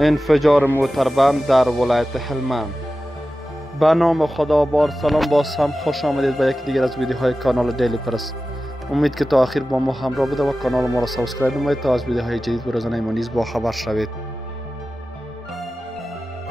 انفجار موتربمب در ولایت هلمند به نام خدا با عرض سلام باز هم خوش آمدید به یک دیگر از ویدیوهای کانال دیلی پرس امید که تا آخر با ما همراه بوده و کانال ما را subscribe نمایید تا از ویدیوهای جدید و روزانه ما نیز با خبر شوید.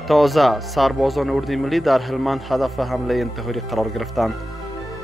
تازه سربازان اردوی ملی در هلمند هدف حمله انتحاری قرار گرفتند.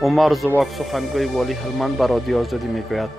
عمر زواک سخنگوی والی هلمند به رادیو آزادی می‌گوید.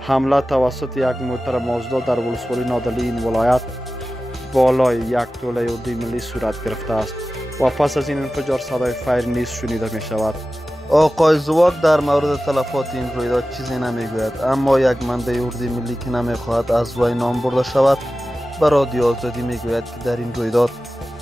حمله توسط یک موتر مازدا در ولسوالی نادلی این ولایت بالای یک توله اردی ملی صورت گرفته است و پس از این انفجار صدای فایر نیز شنیده می شود آقای زواک در مورد تلفات این رویداد چیزی نمی‌گوید اما یک منبع اردی ملی که نمی‌خواهد از وی نام برده شود به رادیو آزادی می‌گوید که در این رویداد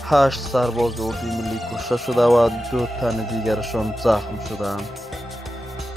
هشت سرباز اردی ملی کشته شده و دو تن دیگرشان زخم شدند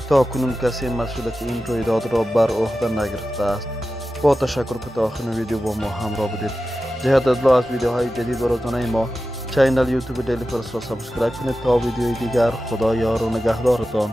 تا کنون کسی مسئولیت این رویداد را بر عهده نگرفته است با تشکر که تا آخر ویدیو با ما همراه بودید جهت اطلاع از ویدیوهای جدید و روزانه ما channel یوتیوب دیلی پرس را subscribe کنید تا ویدیوی دیگر. خدا یار و نگهدارتان.